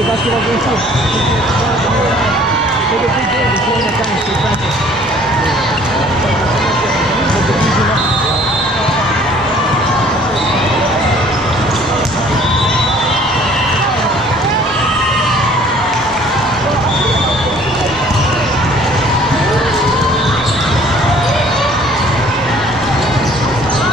eu acho que vai vencer. Eu vou perder, eu vou matar, eu vou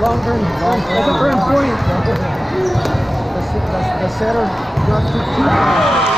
long term. Long term. That's a turn point. The, the, the setter got 15.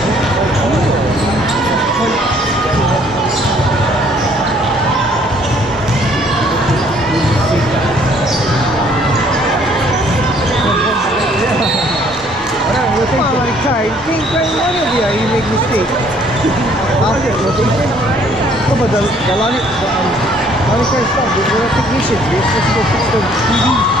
eu eu eu の選手さん、僕が的にして、別に僕と切り。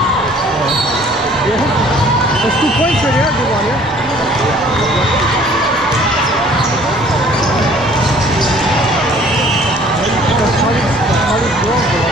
Mas tu põe feriado igual, né? Tá só de bronze lá.